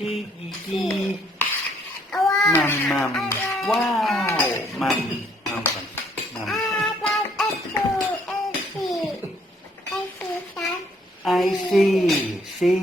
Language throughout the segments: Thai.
อีอีอีมัมมัมว้าวมัมมัมก่อนมัมอาบาเอฟูเอฟีเอฟีซัสไอซีซี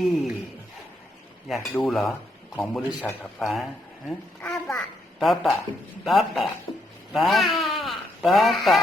อยากดูเหรอ ของบริษัทป๊าฮะป้าป้าป้าป้าป้าป้าป้า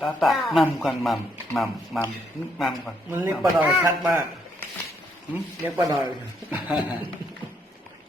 ป้าป้ามัมก่อนมัมมัมมัมมัมก่อนมันเรียกปลาดอยชัดมาก เรียกปลาดอย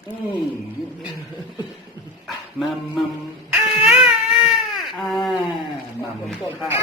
อืมมัมมัมอาอ่ามัมต้นข้าว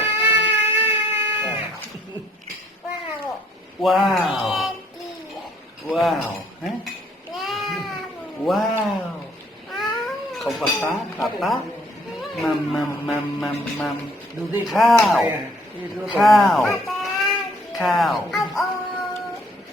ว้าว ว้าวดีว้าวฮะน้ำว้าวอ้าวของป๊าป๊าป๊าป๊ามัมมัมมัมมัมมัมดูสิข้าวนี่คือข้าวอาบาข้าวเอา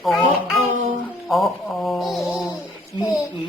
โอโอโอโออีอี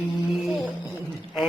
เอ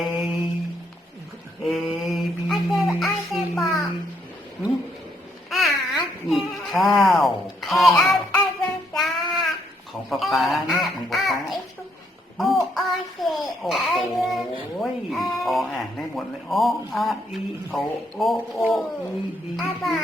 เอบีซีหืมอานี่ข้าวข้าวของป๊าป๊าเนี่ยของป๊าป๊าโอโอเซโอ้โหยพออ่านได้หมดเลยออาอีโอโอโออีอีอาปา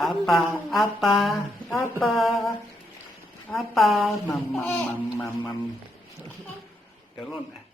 อาปาอาปาอาปา apa? Mam mam mam mam mam. Galon eh.